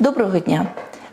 Доброго дня!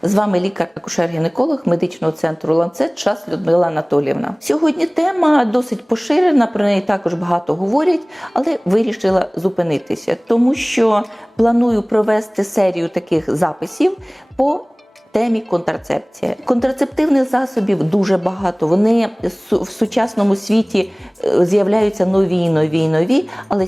З вами лікар-акушер-гінеколог медичного центру Ланцет час Людмила Анатоліївна. Сьогодні тема досить поширена, про неї також багато говорять, але вирішила зупинитися, тому що планую провести серію таких записів по темі контрацепція. Контрацептивних засобів дуже багато. Вони в сучасному світі е, з'являються нові, нові, нові. Але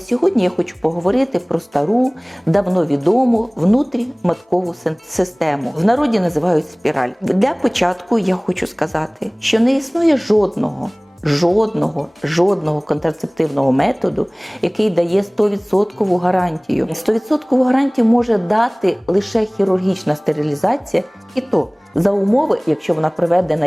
сьогодні я хочу поговорити про стару, давно відому внутріматкову систему. В народі називають спіраль. Для початку я хочу сказати, що не існує жодного. Жодного, жодного контрацептивного методу, який дає 100% гарантію. 100% гарантію може дати лише хірургічна стерилізація, і то за умови, якщо вона проведена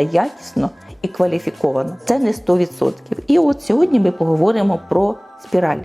якісно і кваліфіковано. Це не 100%. І от сьогодні ми поговоримо про спіраль.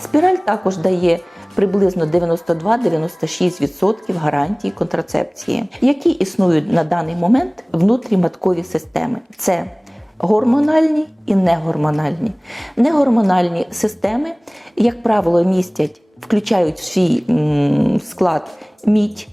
Спіраль також дає приблизно 92-96% гарантії контрацепції, які існують на даний момент внутріматкові системи. Це гормональні і негормональні. Негормональні системи, як правило, містять, включають в свій склад мідь,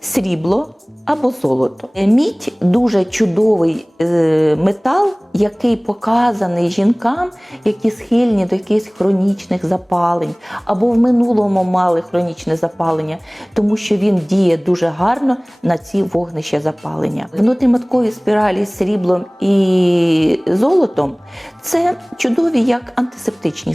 срібло або золото. Е, Мідь дуже чудовий е, метал, який показаний жінкам, які схильні до якихось хронічних запалень, або в минулому мали хронічне запалення, тому що він діє дуже гарно на ці вогнища запалення. Внутріматкові спіралі з сріблом і золотом це чудові як антисептичні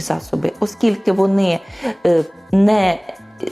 засоби, оскільки вони е, не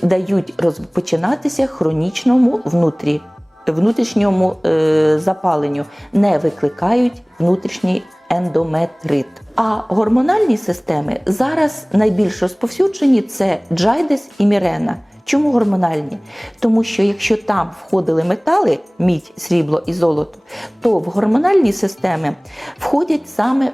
дають розпочинатися хронічному внутрі, внутрішньому е, запаленню, не викликають внутрішній ендометрит. А гормональні системи зараз найбільш розповсюджені це Джайдес і Мірена. Чому гормональні? Тому що якщо там входили метали, мідь, срібло і золото, то в гормональні системи входять саме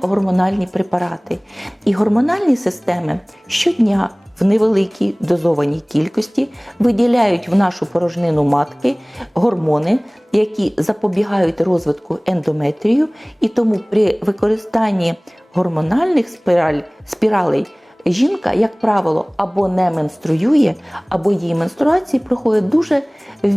гормональні препарати. І гормональні системи щодня в невеликій дозованій кількості виділяють в нашу порожнину матки гормони, які запобігають розвитку ендометрію, і тому при використанні гормональних спіраль, спіралей жінка, як правило, або не менструює, або її менструації проходять дуже в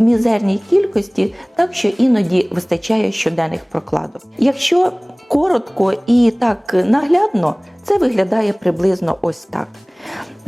мізерній кількості, так що іноді вистачає щоденних прокладок. Якщо коротко і так наглядно, це виглядає приблизно ось так.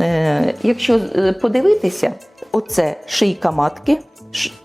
Е, якщо е, подивитися, оце шийка матки,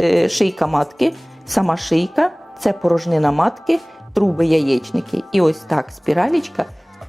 е, шийка матки, сама шийка, це порожнина матки, труби яєчники. І ось так спіралічка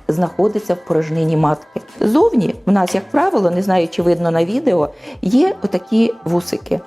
знаходиться в порожнині матки. Зовні в нас, як правило, не знаю, чи видно на відео, є отакі вусики.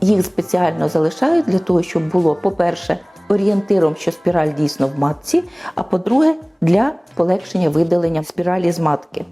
Їх спеціально залишають для того, щоб було, по-перше, орієнтиром, що спіраль дійсно в матці, а по-друге, для полегшення видалення спіралі з матки.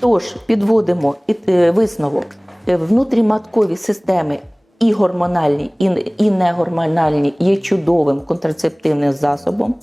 Тож підводимо е, висновок. Е, Внутріматкові системи і гормональні, і, негормональні є чудовим контрацептивним засобом.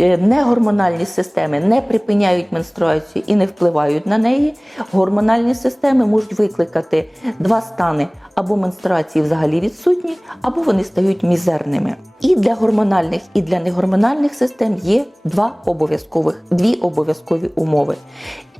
Е, Негормональні системи не припиняють менструацію і не впливають на неї. Гормональні системи можуть викликати два стани або менструації взагалі відсутні, або вони стають мізерними. І для гормональних, і для негормональних систем є два обов'язкових, дві обов'язкові умови.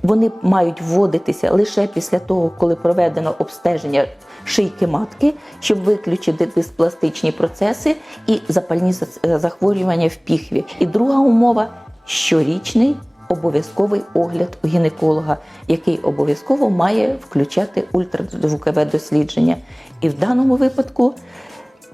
Вони мають вводитися лише після того, коли проведено обстеження шийки матки, щоб виключити диспластичні процеси і запальні захворювання в піхві. І друга умова щорічний обов'язковий огляд у гінеколога, який обов'язково має включати ультразвукове дослідження. І в даному випадку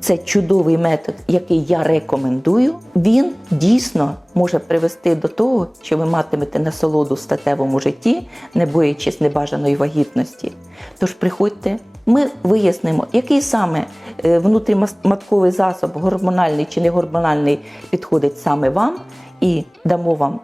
це чудовий метод, який я рекомендую. Він дійсно може привести до того, що ви матимете насолоду статевому житті, не боячись небажаної вагітності. Тож приходьте, ми вияснимо, який саме е, внутріматковий засоб, гормональний чи не гормональний, підходить саме вам, і дамо вам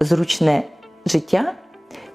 зручне життя,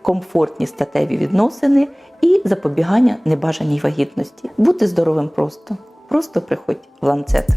комфортні статеві відносини і запобігання небажаній вагітності. Бути здоровим просто. Просто приходь в ланцет.